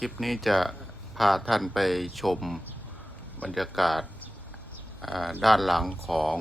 คลิปนี้จะพาท่านไปชมบรรยากาศด้านหลังของ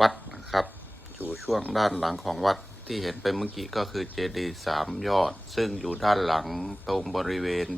วัดนะครับ อยู่ช่วงด้านหลังของวัดที่เห็นไปเมื่อกี้ก็คือเจดีย์สามยอด ซึ่งอยู่ด้านหลังตรงบริเวณ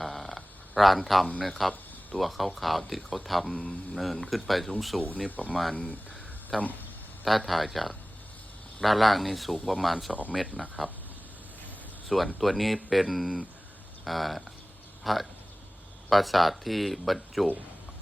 อ่ารานธรรมนะครับ ตัวขาวๆที่เขาทำเนินขึ้นไปสูงๆนี่ประมาณถ้าถ้าถ่ายจากด้านล่างนี่สูงประมาณ 2 เมตรนะครับ ส่วนตัวนี้เป็นพระปราสาทที่บรรจุ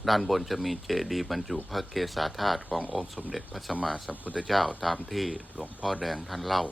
ด้านบนจะมีเจดีย์บรรจุพระเกศาธาตุขององค์สมเด็จพระสัมมาสัมพุทธเจ้าตามที่หลวงพ่อแดงท่านเล่า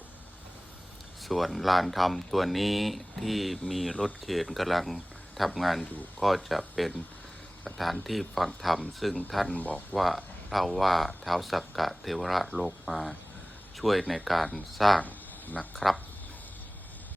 ส่วนลานธรรมตัวนี้ที่มีรถเข็นกำลังทำงานอยู่ก็จะเป็นสถานที่ฟังธรรม ซึ่งท่านบอกว่าเล่าว่าเท้าสักกะเทวราชโลกมาช่วยในการสร้างนะครับ